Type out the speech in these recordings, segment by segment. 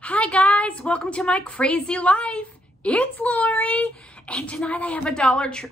Hi guys, welcome to my crazy life. It's Lori, and tonight I have a Dollar Tree.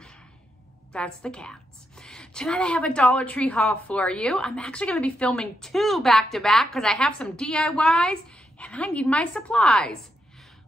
That's the cats. Tonight I have a Dollar Tree haul for you. I'm actually going to be filming two back to back because I have some DIYs and I need my supplies.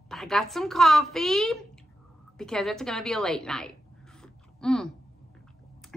But I got some coffee because it's going to be a late night. Mmm,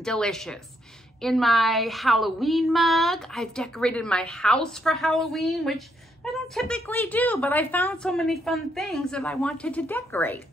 delicious. In my Halloween mug, I've decorated my house for Halloween, which I don't typically do, but I found so many fun things that I wanted to decorate.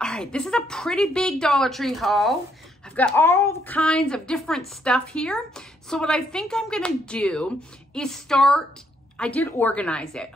All right, this is a pretty big Dollar Tree haul. I've got all kinds of different stuff here. So what I think I'm gonna do is start, I did organize it.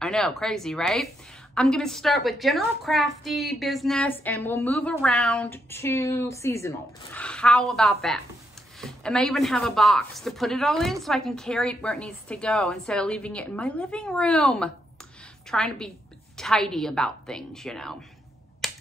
I know, crazy, right? I'm gonna start with general crafty business and we'll move around to seasonal. How about that? And I even have a box to put it all in so I can carry it where it needs to go instead of leaving it in my living room. trying to be tidy about things, you know.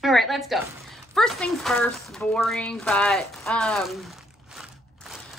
All right, let's go. First things first, boring, but um,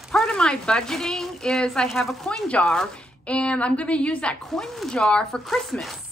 part of my budgeting is I have a coin jar and I'm gonna use that coin jar for Christmas.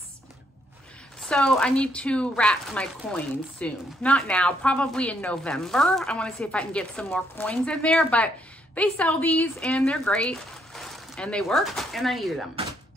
So I need to wrap my coins soon. Not now, probably in November. I wanna see if I can get some more coins in there, but they sell these and they're great and they work and I needed them.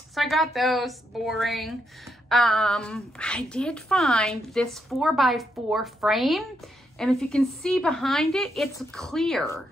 So I got those, boring. Um, I did find this four by four frame and if you can see behind it, it's clear.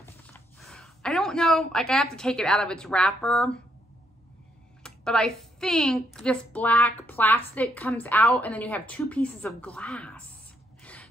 I don't know, like I have to take it out of its wrapper, but I think this black plastic comes out and then you have two pieces of glass.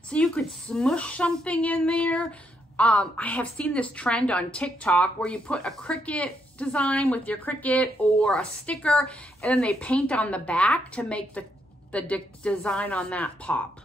So you could smush something in there, um, I have seen this trend on TikTok where you put a Cricut design with your Cricut or a sticker and then they paint on the back to make the, the de design on that pop.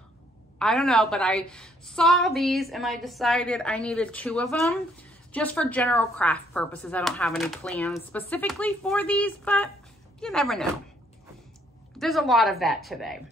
I don't know, but I saw these and I decided I needed two of them just for general craft purposes. I don't have any plans specifically for these, but you never know. There's a lot of that today.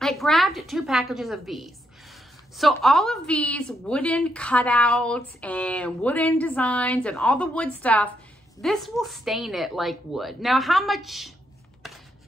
I grabbed two packages of these. So all of these wooden cutouts and wooden designs and all the wood stuff, this will stain it like wood. Now, how much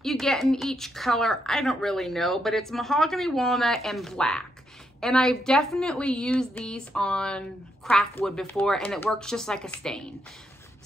you get in each color, I don't really know, but it's mahogany, walnut, and black. And I've definitely used these on craft wood before, and it works just like a stain.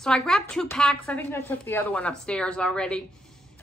So I grabbed two packs. I think I took the other one upstairs already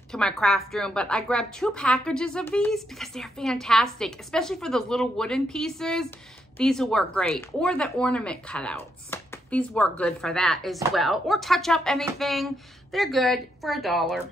to my craft room, but I grabbed two packages of these because they're fantastic, especially for those little wooden pieces. These will work great. Or the ornament cutouts. These work good for that as well. Or touch up anything. They're good for a dollar.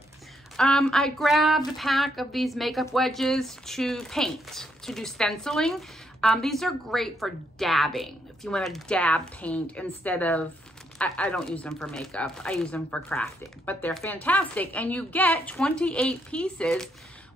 Um, I grabbed a pack of these makeup wedges to paint, to do stenciling. Um, these are great for dabbing, if you want to dab paint instead of I, I, don't use them for makeup. I use them for crafting, but they're fantastic. And you get 28 pieces,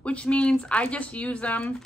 which means I just use them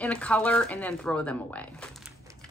in a color and then throw them away.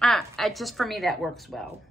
Uh, I, just for me, that works well.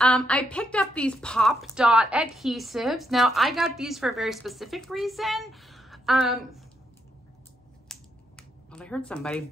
Um, I picked up these Pop Dot adhesives. Now, I got these for a very specific reason. Um, well, I heard somebody.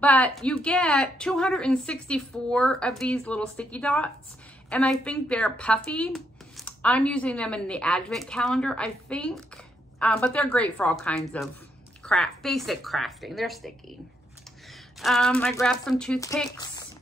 But you get 264 of these little sticky dots and I think they're puffy. I'm using them in the advent calendar, I think, um, but they're great for all kinds of craft, basic crafting. They're sticky. Um, I grabbed some toothpicks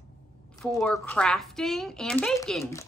for crafting and baking.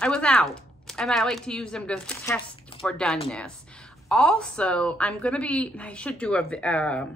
I was out and I like to use them to test for doneness. Also, I'm going to be, I should do a, uh,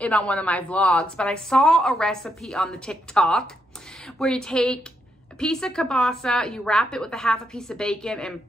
it on one of my vlogs, but I saw a recipe on the TikTok where you take piece of kielbasa, you wrap it with a half a piece of bacon and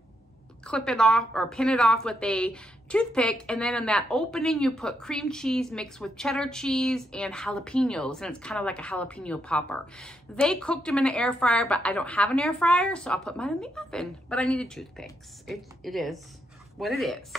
clip it off or pin it off with a toothpick and then in that opening you put cream cheese mixed with cheddar cheese and jalapenos and it's kind of like a jalapeno popper. They cooked them in an air fryer but I don't have an air fryer so I'll put mine in the oven but I needed toothpicks. It, it is what it is.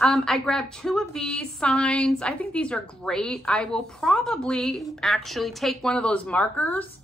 Um, I grabbed two of these signs. I think these are great. I will probably actually take one of those markers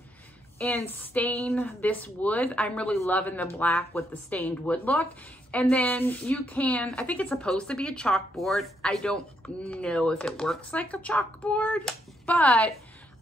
and stain this wood. I'm really loving the black with the stained wood look. And then you can, I think it's supposed to be a chalkboard. I don't know if it works like a chalkboard, but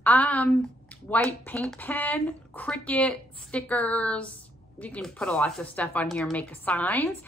um, white paint pen, Cricut, stickers, you can put a lot of stuff on here make signs.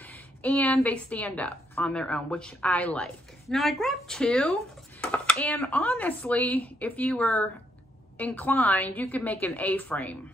and they stand up on their own, which I like. Now I grabbed two and honestly, if you were inclined, you could make an A-frame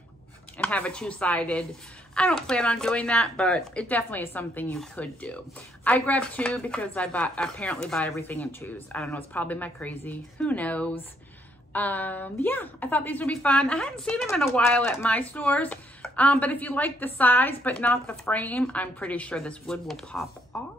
and have a two-sided. I don't plan on doing that, but it definitely is something you could do. I grabbed two because I buy, apparently buy everything in twos. I don't know, it's probably my crazy. Who knows? Um, yeah, I thought these would be fun. I hadn't seen them in a while at my stores, um, but if you like the size but not the frame, I'm pretty sure this wood will pop off.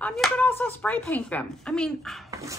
Um, you can also spray paint them. I mean,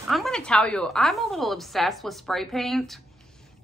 I'm going to tell you, I'm a little obsessed with spray paint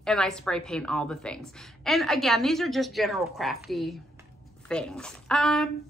and I spray paint all the things. And again, these are just general crafty things. Um,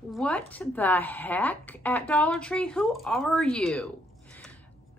what the heck at Dollar Tree? Who are you?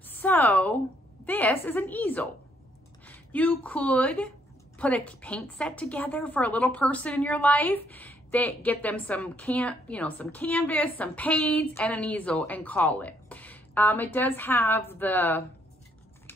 So this is an easel. You could put a paint set together for a little person in your life. They get them some can, you know, some canvas, some paints, and an easel, and call it. Um, it does have the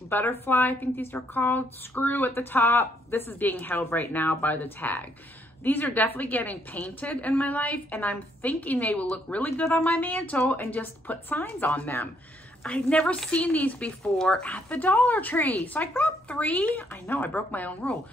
butterfly, I think these are called, screw at the top. This is being held right now by the tag. These are definitely getting painted in my life, and I'm thinking they will look really good on my mantle and just put signs on them. I've never seen these before at the Dollar Tree. So I grabbed three. I know I broke my own rule.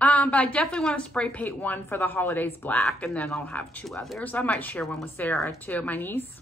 Um, but I definitely want to spray paint one for the holidays black, and then I'll have two others. I might share one with Sarah too, my niece.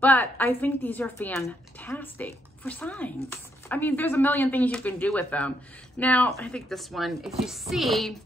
But I think these are fantastic for signs. I mean, there's a million things you can do with them. Now, I think this one, if you see,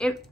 it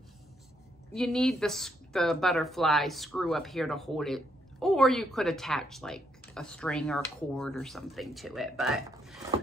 you need the, the butterfly screw up here to hold it. Or you could attach like a string or a cord or something to it. But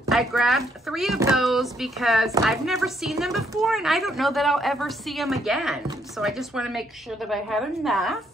I grabbed three of those because I've never seen them before and I don't know that I'll ever see them again. So I just want to make sure that I had enough.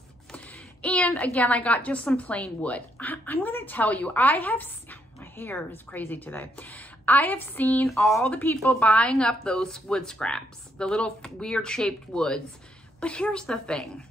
And again, I got just some plain wood. I, am to tell you, I have, hair is crazy today. I have seen all the people buying up those wood scraps, the little weird shaped woods. But here's the thing.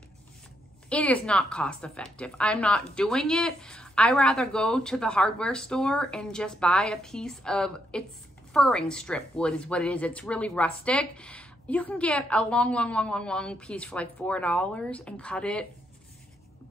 It is not cost effective. I'm not doing it. I rather go to the hardware store and just buy a piece of, it's furring strip wood is what it is. It's really rustic. You can get a long, long, long, long, long piece for like $4 and cut it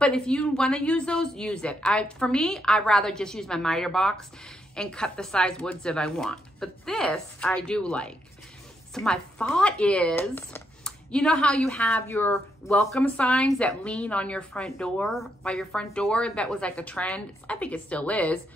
but if you want to use those, use it. I, For me, I'd rather just use my miter box and cut the size woods that I want. But this, I do like. So my thought is, you know how you have your welcome signs that lean on your front door, by your front door? That was like a trend. I think it still is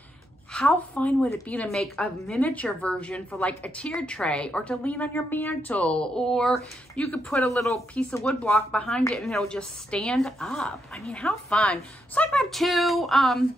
how fun would it be to make a miniature version for like a tiered tray or to lean on your mantle or you could put a little piece of wood block behind it and it'll just stand up. I mean, how fun. So I grabbed two, um,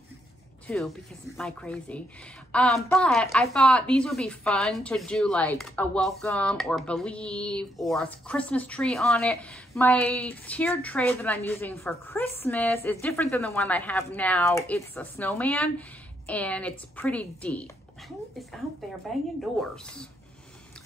two because my crazy. Um, but I thought these would be fun to do like a welcome or believe or a Christmas tree on it. My tiered tray that I'm using for Christmas is different than the one I have now. It's a snowman and it's pretty deep. Who is out there banging doors?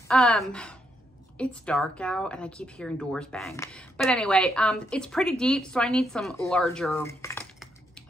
Um, it's dark out and I keep hearing doors bang. But anyway, um, it's pretty deep, so I need some larger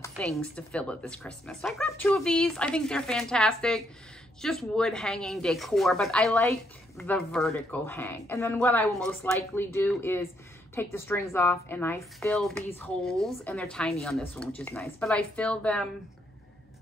things to fill it this Christmas. So I grabbed two of these. I think they're fantastic. just wood hanging decor, but I like the vertical hang. And then what I will most likely do is take the strings off and I fill these holes, and they're tiny on this one, which is nice, but I fill them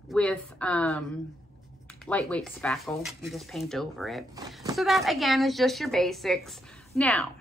with um, lightweight spackle and just paint over it. So that again is just your basics. Now,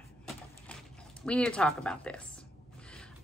we need to talk about this.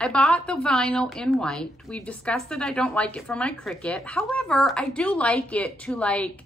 I bought the vinyl in white. We've discussed that I don't like it for my Cricut. However, I do like it to like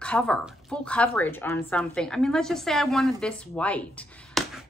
cover, full coverage on something. I mean, let's just say I wanted this white.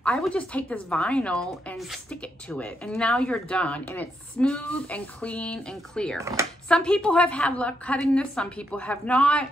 I would just take this vinyl and stick it to it. And now you're done. And it's smooth and clean and clear. Some people have had luck cutting this. Some people have not.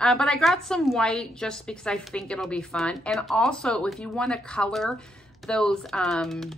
Uh, but I got some white just because I think it'll be fun. And also, if you want to color those um,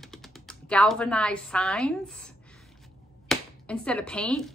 galvanized signs instead of paint,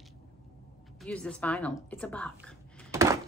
use this vinyl. It's a buck.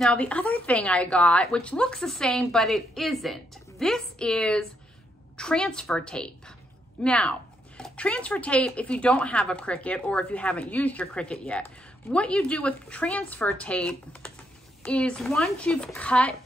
Now, the other thing I got, which looks the same, but it isn't, this is transfer tape. Now, transfer tape, if you don't have a Cricut or if you haven't used your Cricut yet, what you do with transfer tape is once you've cut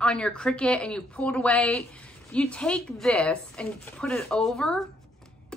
on your Cricut and you've pulled away, you take this and put it over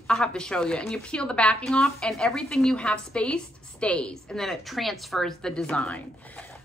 I'll have to show you. And you peel the backing off and everything you have spaced stays. And then it transfers the design.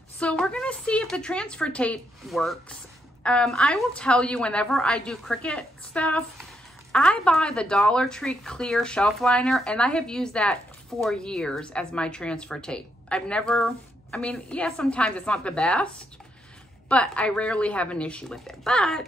So we're going to see if the transfer tape works. Um, I will tell you whenever I do Cricut stuff, I buy the Dollar Tree clear shelf liner and I have used that for years as my transfer tape. I've never, I mean, yeah, sometimes it's not the best, but I rarely have an issue with it. But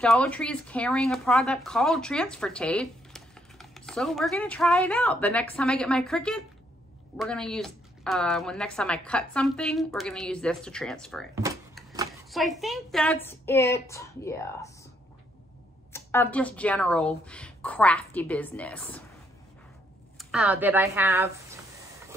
Dollar Tree is carrying a product called transfer tape. So we're going to try it out. The next time I get my Cricut, we're going to use, uh, when next time I cut something, we're going to use this to transfer it. So I think that's it. Yes. Of just general crafty business uh, that I have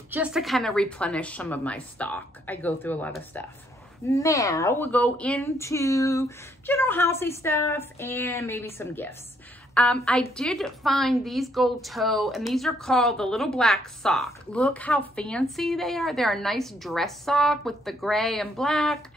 just to kind of replenish some of my stock. I go through a lot of stuff. Now we'll go into general housey stuff and maybe some gifts. Um, I did find these gold toe, and these are called the little black sock. Look how fancy they are. They're a nice dress sock with the gray and black.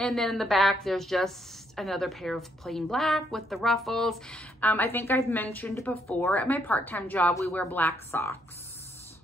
And then in the back, there's just another pair of plain black with the ruffles. Um, I think I've mentioned before, at my part-time job, we wear black socks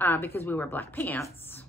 uh, because we wear black pants.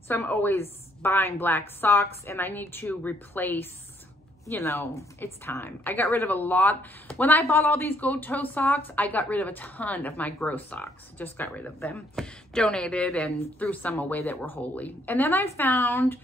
So I'm always buying black socks and I need to replace, you know, it's time. I got rid of a lot. When I bought all these gold toe socks, I got rid of a ton of my gross socks. Just got rid of them. Donated and threw some away that were holy. And then I found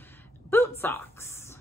boot socks.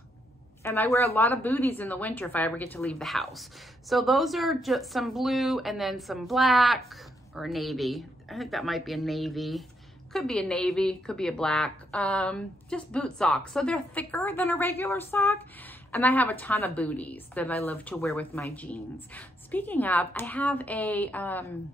And I wear a lot of booties in the winter if I ever get to leave the house. So those are just some blue and then some black or navy. I think that might be a navy. Could be a navy, could be a black, um, just boot socks. So they're thicker than a regular sock. And I have a ton of booties that I love to wear with my jeans. Speaking of, I have a, um,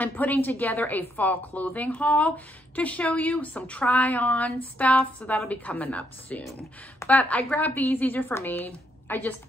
I'm putting together a fall clothing haul to show you some try on stuff. So that'll be coming up soon. But I grabbed these, these are for me. I just,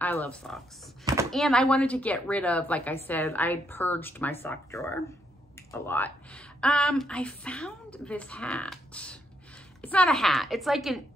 I love socks. And I wanted to get rid of, like I said, I purged my sock drawer a lot. Um, I found this hat. It's not a hat. It's like an,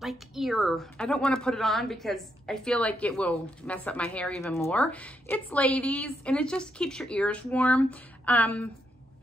like ear. I don't want to put it on because I feel like it will mess up my hair even more. It's ladies and it just keeps your ears warm. Um,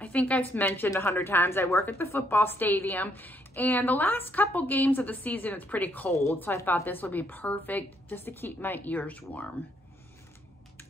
I think I've mentioned a hundred times I work at the football stadium and the last couple games of the season, it's pretty cold. So I thought this would be perfect just to keep my ears warm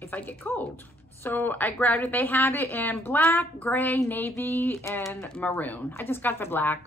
if I get cold. So I grabbed it. They had it in black, gray, navy, and maroon. I just got the black.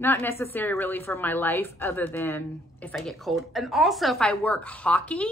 Not necessary really for my life other than if I get cold. And also if I work hockey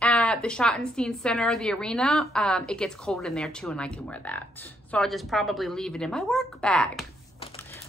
at the Schottenstein Center, the arena, um, it gets cold in there too and I can wear that. So I'll just probably leave it in my work bag.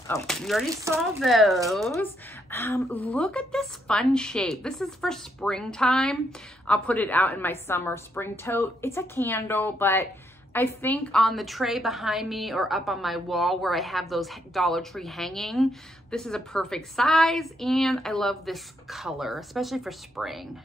Oh, you already saw those. Um, look at this fun shape. This is for springtime. I'll put it out in my summer spring tote. It's a candle, but I think on the tray behind me or up on my wall where I have those Dollar Tree hanging, this is a perfect size and I love this color, especially for spring.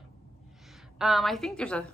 Um, I think there's a,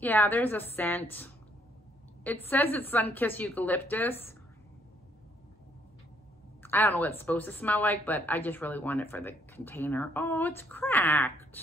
yeah, there's a scent. It says it's Sunkissed Eucalyptus. I don't know what it's supposed to smell like, but I just really want it for the container. Oh, it's cracked.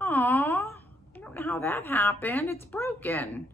Aw, I don't know how that happened. It's broken.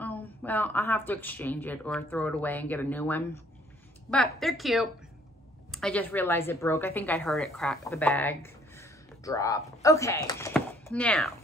Oh, well, I'll have to exchange it or throw it away and get a new one. But they're cute. I just realized it broke. I think I heard it crack the bag drop. Okay, now,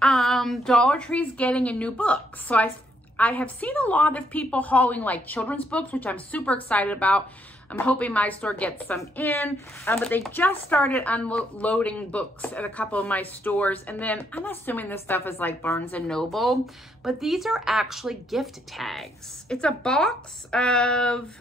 um, Dollar Tree's getting a new book. So I I have seen a lot of people hauling like children's books, which I'm super excited about. I'm hoping my store gets some in, uh, but they just started unloading books at a couple of my stores. And then I'm assuming this stuff is like Barnes & Noble, but these are actually gift tags. It's a box of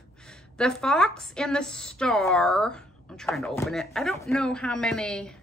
the Fox and the Star. I'm trying to open it. I don't know how many,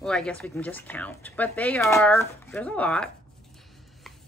well, I guess we can just count, but they are, there's a lot.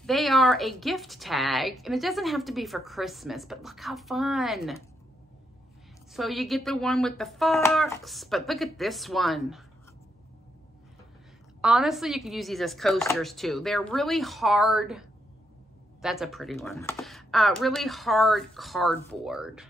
They are a gift tag, and it doesn't have to be for Christmas, but look how fun. So you get the one with the fox, but look at this one. Honestly, you could use these as coasters too. They're really hard. That's a pretty one. Uh, really hard cardboard.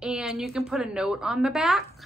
And you can put a note on the back.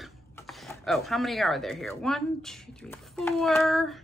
Oh, how many are there here? One, two, three, four.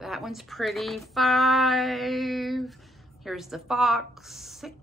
That one's pretty. Five. Here's the fox. Six.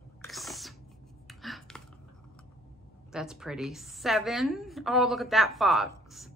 That's pretty. Seven. Oh, look at that fox.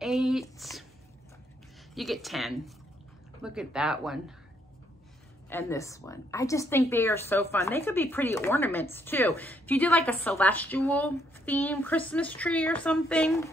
Eight. You get 10. Look at that one. And this one. I just think they are so fun. They could be pretty ornaments too. If you do like a celestial theme Christmas tree or something.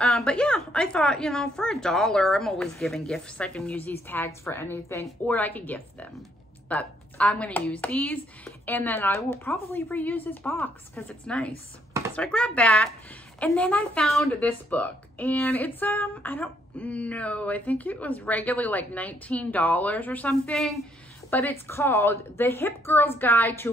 Um, but yeah, I thought, you know, for a dollar, I'm always giving gifts. I can use these tags for anything or I could gift them. But I'm to use these and then I will probably reuse this box because it's nice. So I grabbed that and then I found this book and it's, um, I don't know, I think it was regularly like $19 or something, but it's called The Hip Girl's Guide to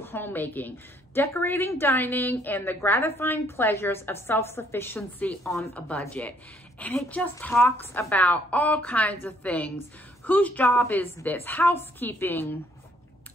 Homemaking, Decorating Dining and the Gratifying Pleasures of Self-Sufficiency on a Budget. And it just talks about all kinds of things. Whose job is this? Housekeeping,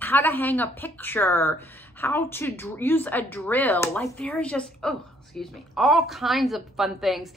how to hang a picture, how to use a drill. Like there is just, oh, excuse me, all kinds of fun things.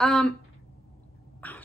Um,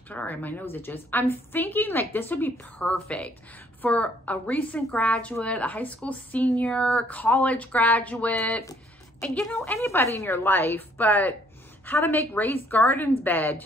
sorry, my nose itches. I'm thinking like this would be perfect for a recent graduate, a high school senior, college graduate, and you know, anybody in your life, but how to make raised gardens bed,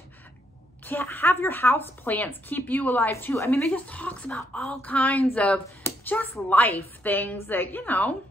can't have your house plants keep you alive too. I mean, it just talks about all kinds of just life things that, you know,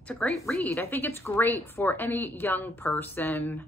it's a great read. I think it's great for any young person.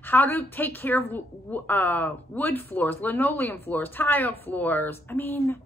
How to take care of uh, wood floors, linoleum floors, tile floors. I mean,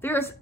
there's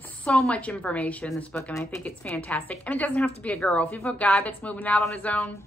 so much information in this book, and I think it's fantastic. And it doesn't have to be a girl. If you have a guy that's moving out on his own,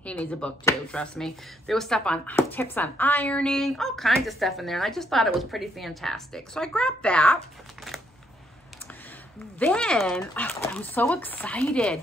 he needs a book too, trust me. There was stuff on tips on ironing, all kinds of stuff in there, and I just thought it was pretty fantastic. So I grabbed that. Then, oh, I was so excited.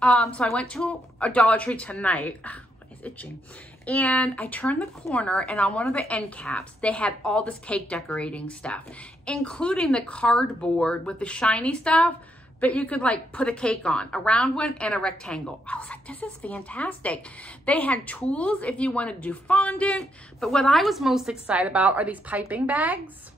Um, so I went to a Dollar Tree tonight. Oh, it's itching. And I turned the corner and on one of the end caps, they had all this cake decorating stuff, including the cardboard with the shiny stuff that you could like put a cake on, a round one and a rectangle. I was like, this is fantastic. They had tools if you wanted to do fondant, but what I was most excited about are these piping bags.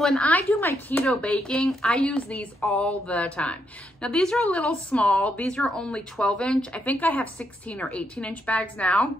When I do my keto baking, I use these all the time. Now these are a little small. These are only 12 inch. I think I have 16 or 18 inch bags now.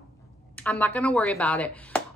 I'm not gonna worry about it.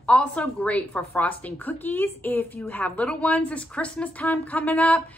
Also great for frosting cookies. If you have little ones this Christmas time coming up,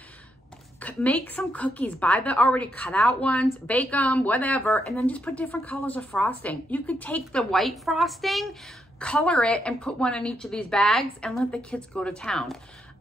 make some cookies, buy the already cut out ones, bake them, whatever, and then just put different colors of frosting. You could take the white frosting, color it, and put one in each of these bags and let the kids go to town.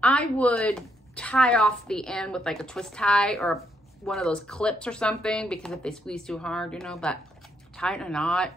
I would tie off the end with like a twist tie or one of those clips or something because if they squeeze too hard, you know, but tie it in a knot.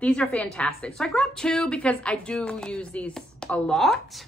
These are fantastic. So I grabbed two because I do use these a lot.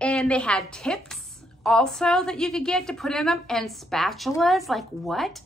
And they had tips also that you could get to put in them and spatulas. Like what?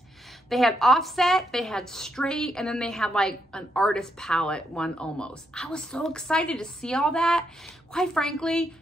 They had offset, they had straight, and then they had like an artist palette one almost. I was so excited to see all that. Quite frankly,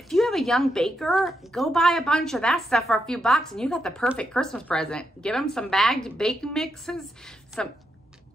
if you have a young baker, go buy a bunch of that stuff for a few bucks and you got the perfect Christmas present. Give them some bagged baking mixes, some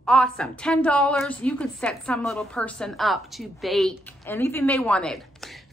awesome. $10, you could set some little person up to bake anything they wanted.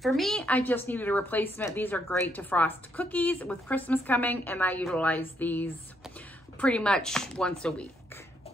For me, I just needed a replacement. These are great to frost cookies with Christmas coming and I utilize these pretty much once a week.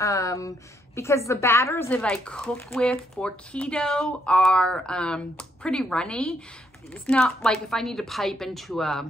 Um, because the batters that I cook with for keto are um, pretty runny it's not like if I need to pipe into a,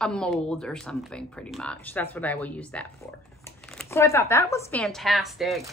a mold or something pretty much. That's what I will use that for. So I thought that was fantastic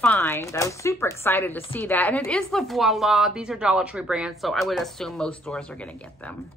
find. I was super excited to see that. And it is the Voila. These are Dollar Tree brands, so I would assume most stores are going to get them.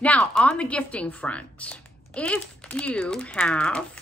Now, on the gifting front, if you have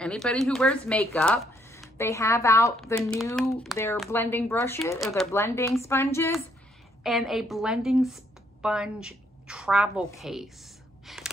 anybody who wears makeup, they have out the new, their blending brushes or their blending sponges and a blending sponge travel case.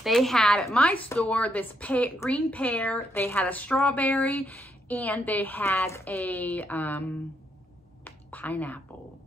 They had at my store this green pear, they had a strawberry, and they had a um, pineapple.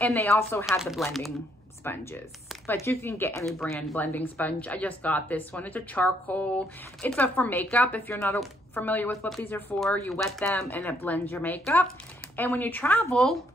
And they also had the blending sponges. But you can get any brand blending sponge. I just got this one. It's a charcoal. It's a for makeup if you're not familiar with what these are for, you wet them and it blends your makeup. And when you travel,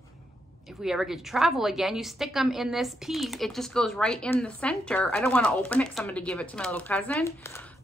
if we ever get to travel again, you stick them in this piece. It just goes right in the center. I don't want to open it because I'm going to give it to my little cousin.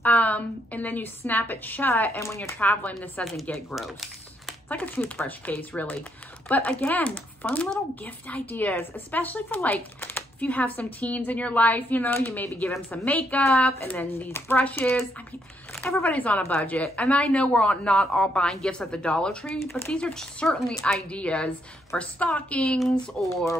Um, and then you snap it shut. And when you're traveling, this doesn't get gross. It's like a toothbrush case, really. But again, fun little gift ideas, especially for like, if you have some teens in your life, you know, you maybe give them some makeup and then these brushes. I mean, everybody's on a budget. And I know we're not all buying gifts at the Dollar Tree, but these are certainly ideas for stockings or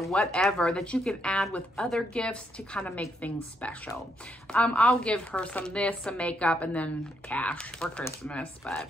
whatever that you can add with other gifts to kind of make things special. Um, I'll give her some this, some makeup, and then cash for Christmas, but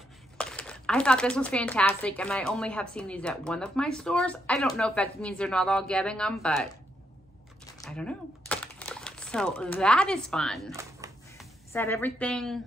I thought this was fantastic, and I only have seen these at one of my stores. I don't know if that means they're not all getting them, but I don't know. So that is fun. Is that everything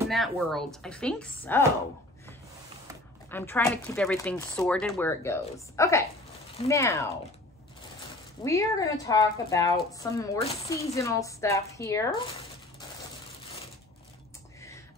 in that world? I think so. I'm trying to keep everything sorted where it goes. Okay, now we are going to talk about some more seasonal stuff here.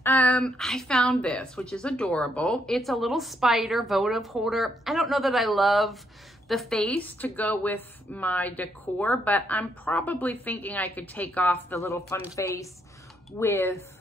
Um, I found this, which is adorable. It's a little spider votive holder. I don't know that I love the face to go with my decor, but I'm probably thinking I could take off the little fun face with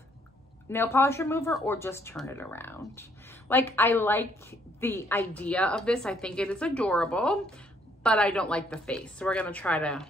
nail polish remover or just turn it around. Like, I like the idea of this. I think it is adorable, but I don't like the face. So we're going to try to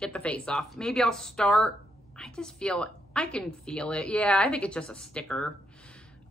get the face off. Maybe I'll start. I just feel, I can feel it. Yeah, I think it's just a sticker.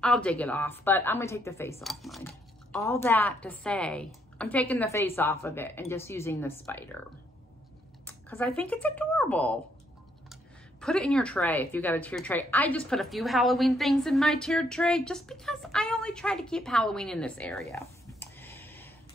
I'll dig it off, but I'm going to take the face off mine. All that to say, I'm taking the face off of it and just using the spider because I think it's adorable. Put it in your tray if you got a tiered tray. I just put a few Halloween things in my tiered tray just because I only try to keep Halloween in this area.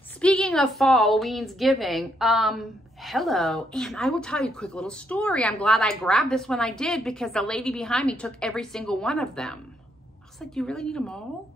Speaking of fall, Halloween's giving, um, hello, and I will tell you a quick little story. I'm glad I grabbed this when I did because the lady behind me took every single one of them. I was like, do you really need them all?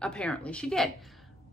Apparently she did.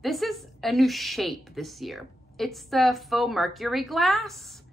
This is a new shape this year. It's the faux mercury glass.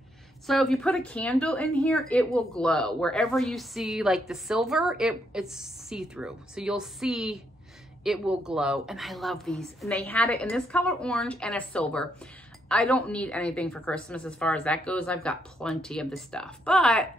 So if you put a candle in here, it will glow. Wherever you see like the silver, it, it's see-through. So you'll see it will glow. And I love these. And they had it in this color orange and a silver. I don't need anything for Christmas as far as that goes. I've got plenty of the stuff. But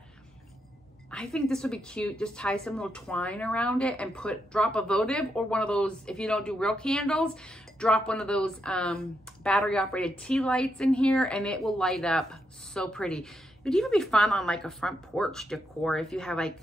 I think this would be cute. Just tie some little twine around it and put drop a votive or one of those, if you don't do real candles, drop one of those um, battery operated tea lights in here and it will light up so pretty. It'd even be fun on like a front porch decor if you have like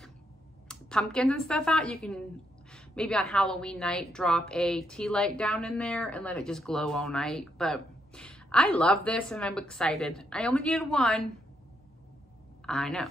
pumpkins and stuff out. You can maybe on Halloween night drop a tea light down in there and let it just glow all night. But I love this and I'm excited. I only did one. I know.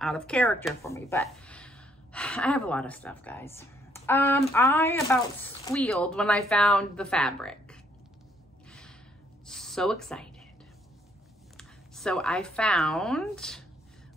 Out of character for me, but I have a lot of stuff, guys. Um, I about squealed when I found the fabric. So excited. So I found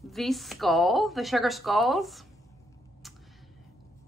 the skull, the sugar skulls.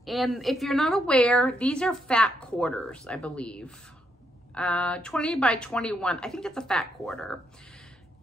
And if you're not aware, these are fat quarters, I believe. Uh, 20 by 21. I think it's a fat quarter.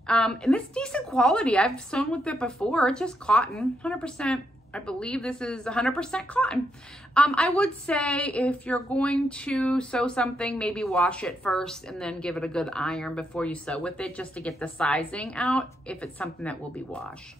Um, and it's decent quality. I've sewn with it before. It's just cotton, 100% I believe this is 100% cotton. Um, I would say if you're going to sew something, maybe wash it first and then give it a good iron before you sew with it just to get the sizing out if it's something that will be washed.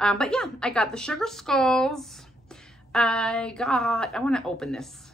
Um, but yeah, I got the sugar skulls. I got, I want to open this.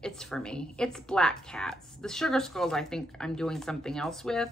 It's for me. It's black cats. The sugar skulls, I think I'm doing something else with.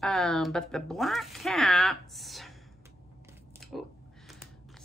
Um, but the black cats,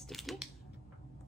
sticky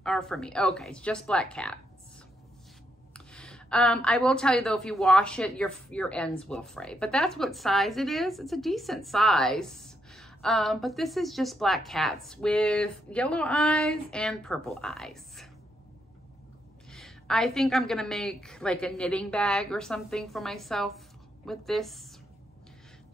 are for me. Okay, it's just black cats. Um, I will tell you though, if you wash it, your, your ends will fray. But that's what size it is. It's a decent size. Um, but this is just black cats with yellow eyes and purple eyes. I think I'm to make like a knitting bag or something for myself with this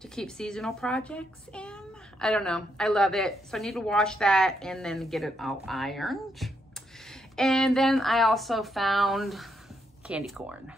to keep seasonal projects in. I don't know. I love it. So I need to wash that and then get it all ironed. And then I also found candy corn.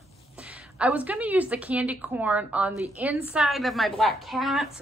I was going to use the candy corn on the inside of my black cat,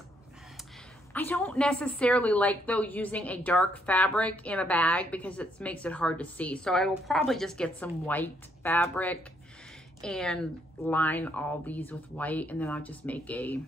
I don't necessarily like though using a dark fabric in a bag because it makes it hard to see. So I will probably just get some white fabric and line all these with white and then I'll just make a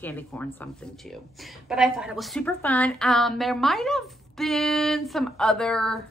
candy corn something too. But I thought it was super fun. Um, there might have been some other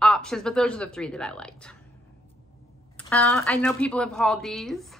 options, but those are the three that I liked. Uh, I know people have hauled these,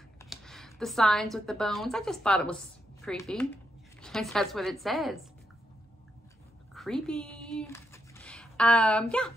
the signs with the bones. I just thought it was creepy. Because that's what it says. Creepy. Um, yeah,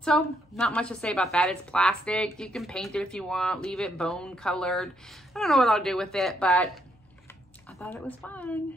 so not much to say about that. It's plastic. You can paint it if you want, leave it bone colored. I don't know what I'll do with it, but I thought it was fun.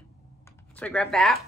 So I grabbed that.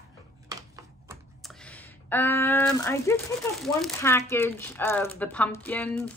Um, I did pick up one package of the pumpkins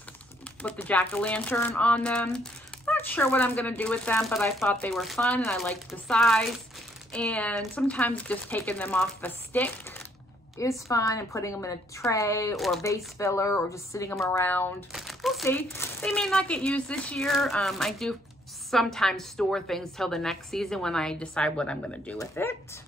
with the jack-o'-lantern on them. Not sure what I'm going to do with them, but I thought they were fun and I liked the size. And sometimes just taking them off the stick is fun and putting them in a tray or vase filler or just sitting them around. We'll see. They may not get used this year. Um, I do sometimes store things till the next season when I decide what I'm going to do with it.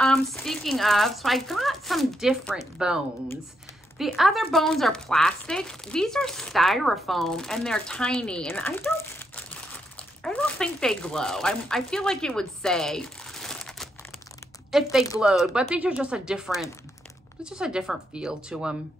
Um, speaking of, so I got some different bones. The other bones are plastic. These are styrofoam and they're tiny and I don't, I don't think they glow. I, I feel like it would say if they glowed, but these are just a different, it's just a different feel to them.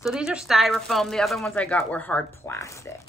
So these are styrofoam. The other ones I got were hard plastic.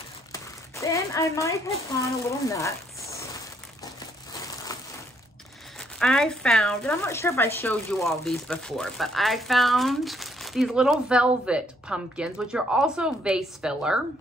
Then I might have gone a little nuts. I found, and I'm not sure if I showed you all these before, but I found these little velvet pumpkins, which are also vase filler,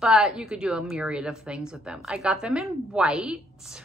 but you could do a myriad of things with them. I got them in white.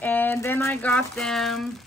And then I got them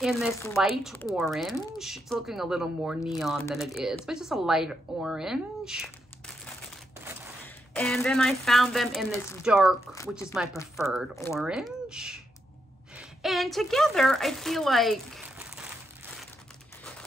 in this light orange. It's looking a little more neon than it is, but just a light orange. And then I found them in this dark, which is my preferred orange. And together, I feel like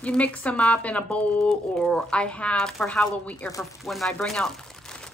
you mix them up in a bowl or I have for Halloween or for when I bring out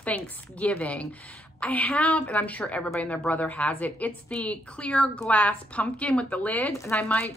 Thanksgiving, I have, and I'm sure everybody and their brother has it, it's the clear glass pumpkin with the lid, and I might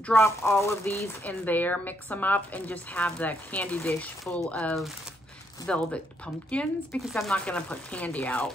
drop all of these in there, mix them up, and just have that candy dish full of velvet pumpkins because I'm not going to put candy out.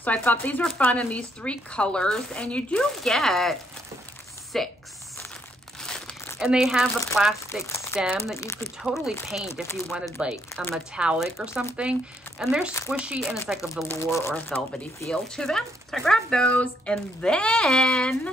So I thought these were fun in these three colors, and you do get six. And they have a plastic stem that you could totally paint if you wanted like a metallic or something. And they're squishy and it's like a velour or a velvety feel to them. So I grabbed those. And then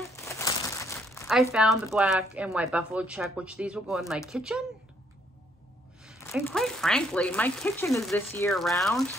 I found the black and white buffalo check, which these will go in my kitchen. And quite frankly, my kitchen is this year round.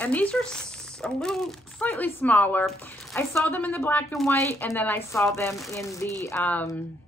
And these are a little slightly smaller. I saw them in the black and white, and then I saw them in the um,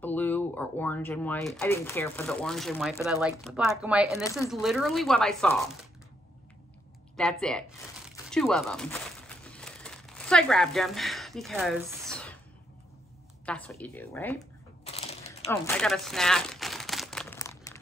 blue or orange and white. I didn't care for the orange and white, but I liked the black and white. And this is literally what I saw. That's it. Two of them. So I grabbed them because that's what you do, right? Oh, I got a snack.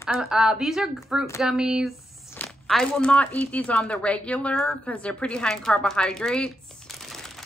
Uh, uh, these are fruit gummies. I will not eat these on the regular because they're pretty high in carbohydrates.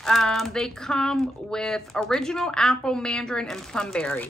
Um, they come with original apple, mandarin, and plumberry.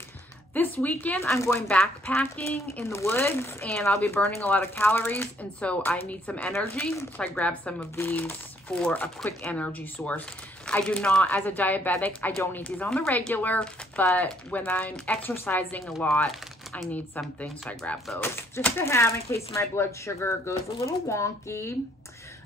This weekend, I'm going backpacking in the woods and I'll be burning a lot of calories. And so I need some energy. So I grabbed some of these for a quick energy source. I do not, as a diabetic, I don't eat these on the regular, but when I'm exercising a lot, I need something, so I grab those just to have in case my blood sugar goes a little wonky.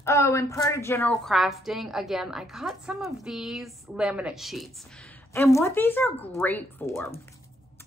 Oh, and part of general crafting, again, I got some of these laminate sheets. And what these are great for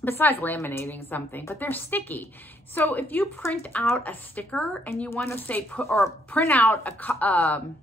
besides laminating something, but they're sticky. So if you print out a sticker and you want to say, put, or print out a um,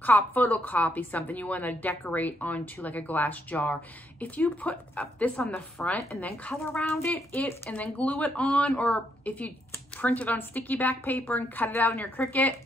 cop, photocopy something you want to decorate onto like a glass jar. If you put up this on the front and then cut around it, it and then glue it on, or if you print it on sticky back paper and cut it out in your Cricut,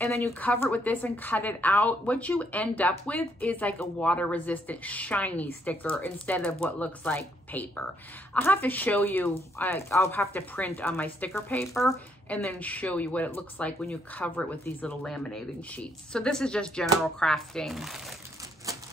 and then you cover it with this and cut it out, what you end up with is like a water resistant shiny sticker instead of what looks like paper. I'll have to show you, I, I'll have to print on my sticker paper and then show you what it looks like when you cover it with these little laminating sheets. So this is just general crafting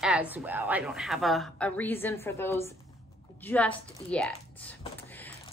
as well. I don't have a, a reason for those just yet.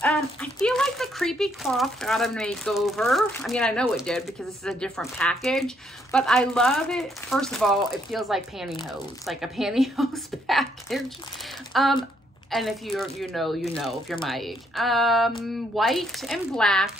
Um, I feel like the Creepy Cloth got a makeover. I mean, I know it did because this is a different package, but I love it. First of all, it feels like pantyhose, like a pantyhose package. Um, and if you're, you know, you know, if you're my age. Um, white and black.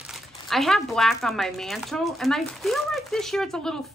I have black on my mantle, and I feel like this year it's a little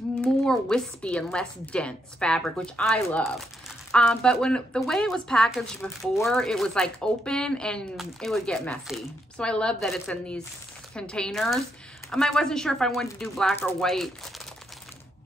more wispy and less dense fabric, which I love. Um, but when the way it was packaged before, it was like open and it would get messy. So I love that it's in these containers. Um, I wasn't sure if I wanted to do black or white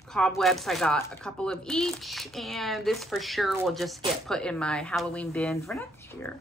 cobwebs. I got a couple of each and this for sure will just get put in my Halloween bin for next year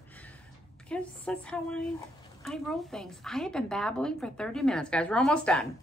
because that's how I, I roll things. I have been babbling for 30 minutes, guys. We're almost done.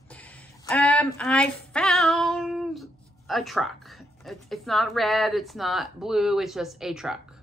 Um, I found a truck. It's, it's not red, it's not blue, it's just a truck.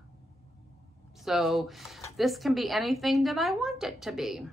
So this can be anything that I want it to be.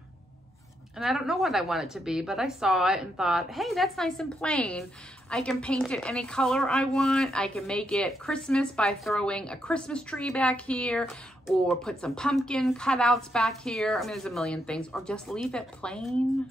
And I don't know what I want it to be, but I saw it and thought, hey, that's nice and plain. I can paint it any color I want. I can make it Christmas by throwing a Christmas tree back here or put some pumpkin cutouts back here. I mean, there's a million things. Or just leave it plain.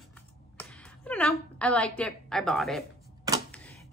I don't know. I liked it. I bought it.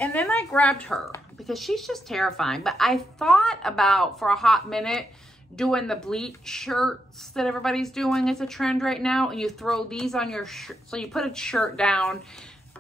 And then I grabbed her because she's just terrifying. But I thought about, for a hot minute, doing the bleach shirts that everybody's doing. It's a trend right now. And you throw these on your shirt. So you put a shirt down,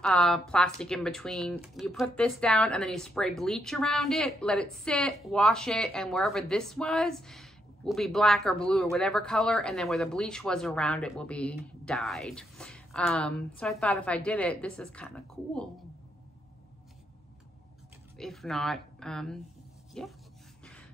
uh, plastic in between. You put this down and then you spray bleach around it. Let it sit, wash it. And wherever this was will be black or blue or whatever color. And then where the bleach was around it will be dyed. Um, so I thought if I did it, this is kind of cool. If not, um, yeah,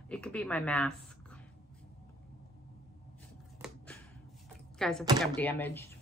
it could be my mask. Guys, I think I'm damaged.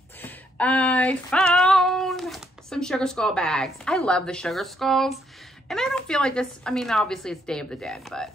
I found some Sugar Skull bags. I love the Sugar Skulls. And I don't feel like this, I mean, obviously it's Day of the Dead, but.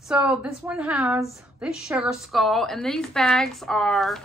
So this one has this Sugar Skull, and these bags are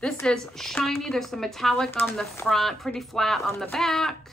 this is shiny. There's some metallic on the front, pretty flat on the back.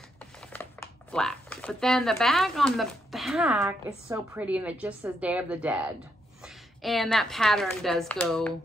Flat. But then the bag on the back is so pretty and it just says Day of the Dead. And that pattern does go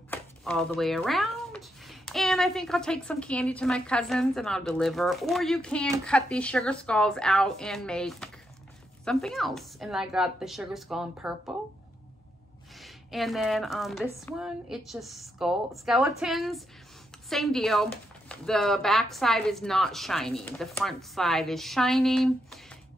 all the way around. And I think I'll take some candy to my cousins and I'll deliver. Or you can cut these sugar skulls out and make something else. And I got the sugar skull in purple. And then on this one, it's just skull skeletons. Same deal. The back side is not shiny. The front side is shiny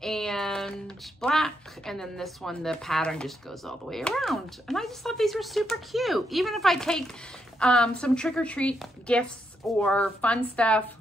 and black. And then this one, the pattern just goes all the way around. And I just thought these were super cute. Even if I take um, some trick-or-treat gifts or fun stuff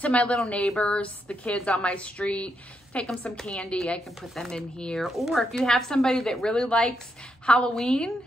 to my little neighbors, the kids on my street, take them some candy. I can put them in here. Or if you have somebody that really likes Halloween,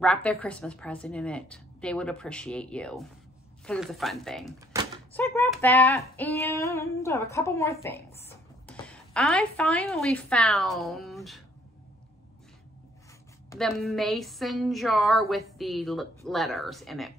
wrap their Christmas present in it. They would appreciate you because it's a fun thing. So I grabbed that and I have a couple more things. I finally found the mason jar with the letters in it.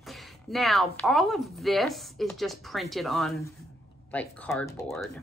Now, all of this is just printed on like cardboard.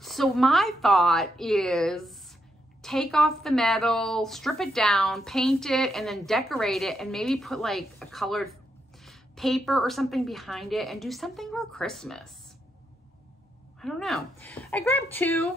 So my thought is take off the metal, strip it down, paint it, and then decorate it and maybe put like a colored paper or something behind it and do something for Christmas. I don't know. I grabbed two.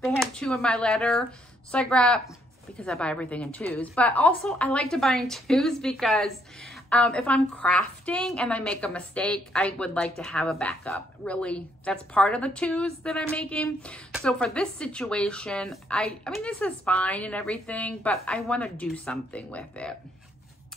They had two in my letter. So I grabbed, because I buy everything in twos, but also I like to buy in twos because um, if I'm crafting and I make a mistake, I would like to have a backup. Really, that's part of the twos that I'm making. So for this situation, I, I mean, this is fine and everything, but I want to do something with it.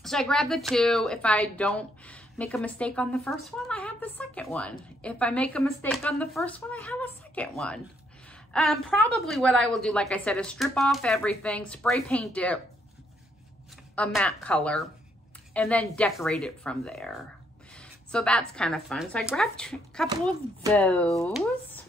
So I grabbed the two. If I don't make a mistake on the first one, I have the second one. If I make a mistake on the first one, I have a second one. Um, probably what I will do, like I said, is strip off everything, spray paint it a matte color, and then decorate it from there. So that's kind of fun. So I grabbed a couple of those.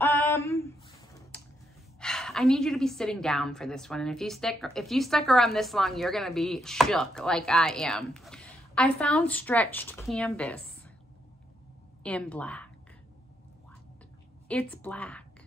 Um, I need you to be sitting down for this one. And if you stick, if you stuck around this long, you're going to be shook like I am. I found stretched canvas in black. What? It's black.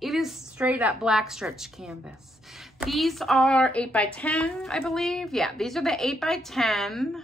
It is straight up black stretched canvas. These are 8 by 10 I believe. Yeah, these are the 8 by 10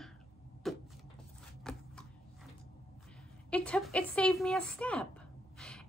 It took, it saved me a step.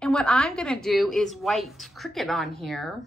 And what I'm gonna do is white Cricut on here.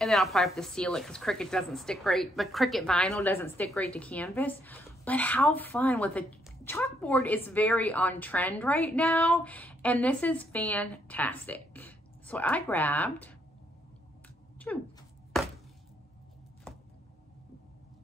And then I'll probably have to seal it because Cricut doesn't stick great, but Cricut vinyl doesn't stick great to canvas. But how fun with a chalkboard is very on trend right now. And this is fantastic. So I grabbed two.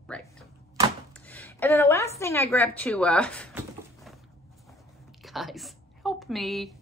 Right. And then the last thing I grabbed two of, guys, help me.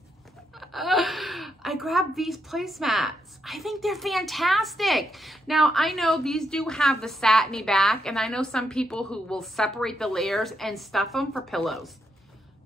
I grabbed these placemats. I think they're fantastic. Now, I know these do have the satiny back, and I know some people who will separate the layers and stuff them for pillows.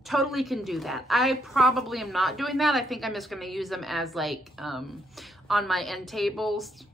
Totally can do that. I probably am not doing that. I think I'm just going to use them as like um, on my end tables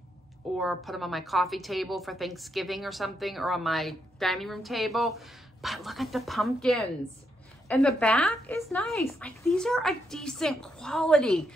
or put them on my coffee table for Thanksgiving or something or on my dining room table. But look at the pumpkins. And the back is nice. Like these are a decent quality.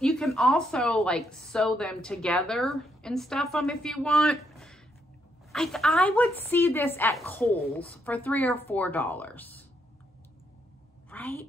You can also like sew them together and stuff them if you want. I, I would see this at Kohl's for three or four dollars, right?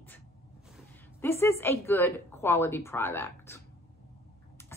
This is a good quality product.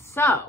So,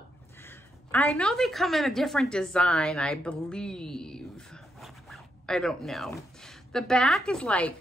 I know they come in a different design, I believe. I don't know. The back is like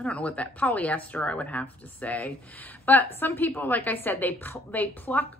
I don't know what that, polyester I would have to say. But some people, like I said, they, they pluck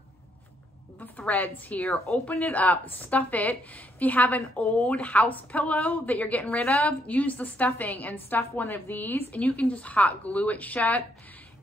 the threads here, open it up, stuff it. If you have an old house pillow that you're getting rid of, use the stuffing and stuff one of these and you can just hot glue it shut.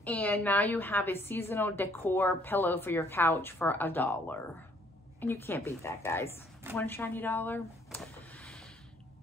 And now you have a seasonal decor pillow for your couch for a dollar. And you can't beat that, guys. One shiny dollar.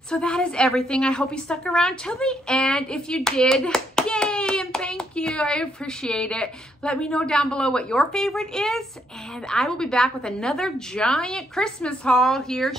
So that is everything. I hope you stuck around till the end. If you did, yay and thank you. I appreciate it. Let me know down below what your favorite is. And I will be back with another giant Christmas haul here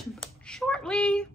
shortly.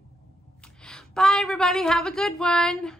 Bye, everybody. Have a good one.